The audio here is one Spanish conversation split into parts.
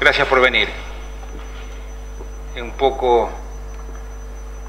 Gracias por venir. Un poco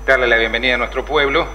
darle la bienvenida a nuestro pueblo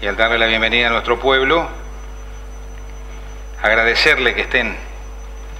y al darle la bienvenida a nuestro pueblo, agradecerle que estén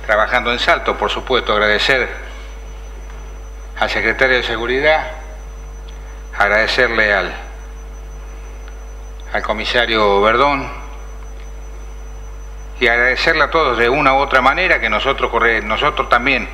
trabajando en Salto, por supuesto, agradecer al secretario de Seguridad, agradecerle al, al comisario Verdón y agradecerle a todos de una u otra manera que nosotros, nosotros también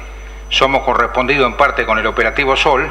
somos correspondidos en parte con el operativo Sol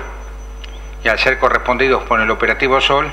y al ser correspondidos con el operativo Sol,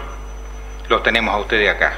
los tenemos a ustedes acá.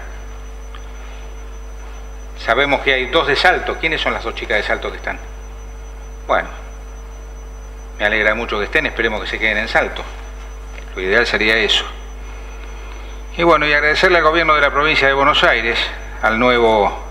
Sabemos que hay dos de salto. ¿Quiénes son las dos chicas de salto que están? Bueno, me alegra mucho que estén, esperemos que se queden en salto. Lo ideal sería eso. Y bueno, y agradecerle al gobierno de la provincia de Buenos Aires, al nuevo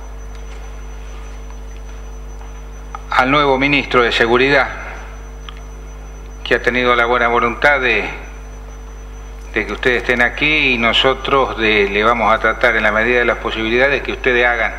al nuevo ministro de Seguridad, que ha tenido la buena voluntad de, que ustedes estén aquí y nosotros le vamos a tratar en la medida de las posibilidades que ustedes hagan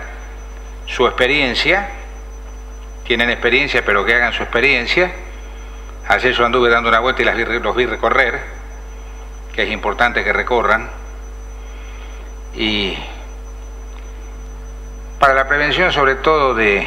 su experiencia, tienen experiencia, pero que hagan su experiencia. Ayer yo anduve dando una vuelta y los vi recorrer, que es importante que recorran. Y para la prevención sobre todo de,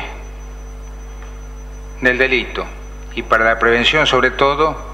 del delito y para la prevención sobre todo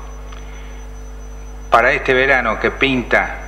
para este verano que pinta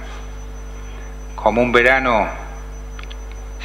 como un verano,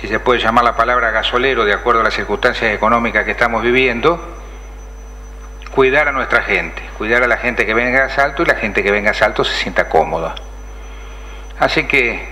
si se puede llamar la palabra gasolero de acuerdo a las circunstancias económicas que estamos viviendo, cuidar a nuestra gente, cuidar a la gente que venga a Salto y la gente que venga a Salto se sienta cómoda. Así que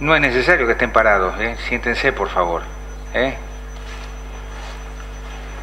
no es necesario que estén parados, ¿eh? siéntense por favor. ¿eh?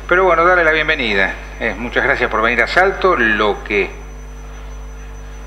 Pero bueno, darle la bienvenida. Eh, muchas gracias por venir a Salto. Lo que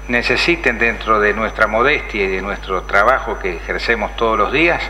necesiten dentro de nuestra modestia y de nuestro trabajo que ejercemos todos los días,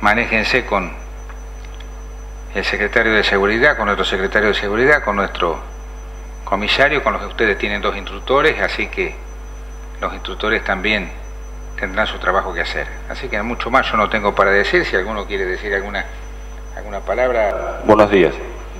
manéjense con el secretario de Seguridad, con nuestro secretario de Seguridad, con nuestro comisario, con los que ustedes tienen dos instructores, así que los instructores también tendrán su trabajo que hacer. Así que mucho más yo no tengo para decir, si alguno quiere decir alguna ¿Alguna palabra? Buenos días.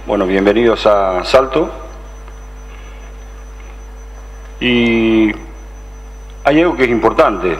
Bueno, bienvenidos a Salto. Y hay algo que es importante.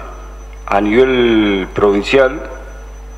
A nivel provincial,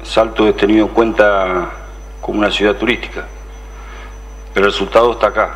Salto es tenido en cuenta como una ciudad turística. El resultado está acá.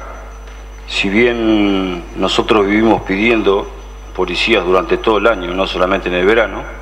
Si bien nosotros vivimos pidiendo policías durante todo el año, no solamente en el verano,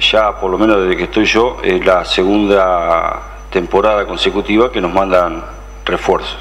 ya por lo menos desde que estoy yo, es la segunda temporada consecutiva que nos mandan refuerzos.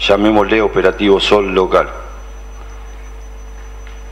Llamémosle operativo Sol local.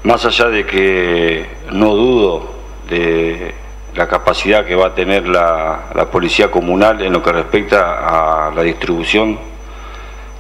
Más allá de que no dudo de la capacidad que va a tener la, la policía comunal en lo que respecta a la distribución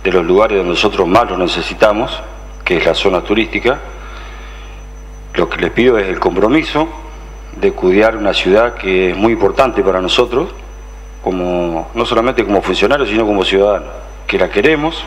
de los lugares donde nosotros más lo necesitamos, que es la zona turística, lo que les pido es el compromiso de cuidar una ciudad que es muy importante para nosotros, como, no solamente como funcionarios, sino como ciudadanos, que la queremos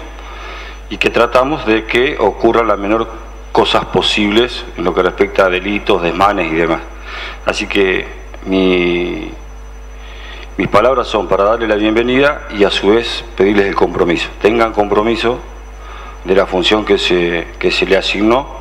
y que tratamos de que ocurran las menor cosas posibles en lo que respecta a delitos, desmanes y demás. Así que mi, mis palabras son para darle la bienvenida y a su vez pedirles el compromiso. Tengan compromiso de la función que se, que se le asignó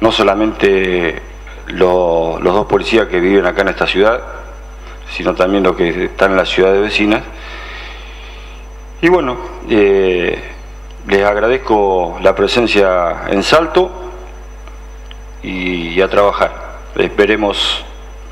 no solamente los dos policías que viven acá en esta ciudad, sino también los que están en las ciudades vecinas. Y bueno, eh, les agradezco la presencia en Salto y, a trabajar. Esperemos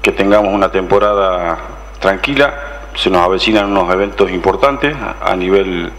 que tengamos una temporada tranquila, se nos avecinan unos eventos importantes a, nivel,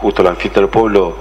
justo la fiesta del pueblo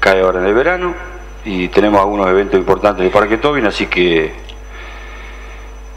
cae ahora en el verano y tenemos algunos eventos importantes de Parque Tobin, así que,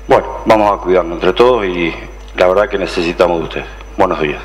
bueno, vamos a cuidarnos entre todos y la verdad que necesitamos de ustedes. Buenos días.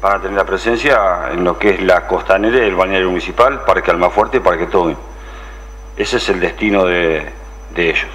Van a tener la presencia en lo que es la costanera del balneario municipal, Parque Almafuerte y Parque Tobin. Ese es el destino de, ellos.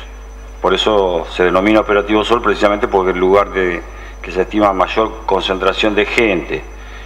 Por eso se denomina Operativo Sol precisamente porque el lugar de que se estima mayor concentración de gente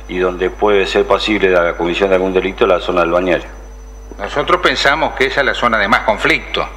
y donde puede ser pasible de la comisión de algún delito es la zona del balneario. Nosotros pensamos que esa es la zona de más conflicto,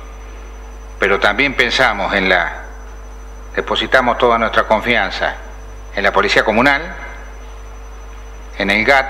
pero también pensamos en la depositamos toda nuestra confianza en la Policía Comunal, en el GAT,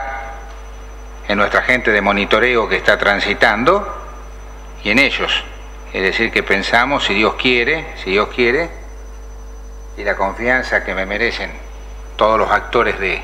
en nuestra gente de monitoreo que está transitando y en ellos. Es decir, que pensamos, si Dios quiere, si Dios quiere, y la confianza que me merecen todos los actores de,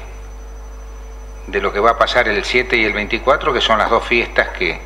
de lo que va a pasar el 7 y el 24, que son las dos fiestas que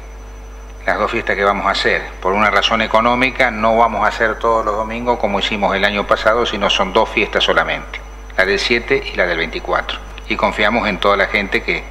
las dos fiestas que vamos a hacer. Por una razón económica no vamos a hacer todos los domingos como hicimos el año pasado, sino son dos fiestas solamente, la del 7 y la del 24. Y confiamos en toda la gente que,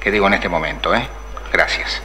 que digo en este momento. ¿eh? Gracias.